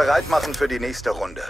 bereit machen für die nächste Runde.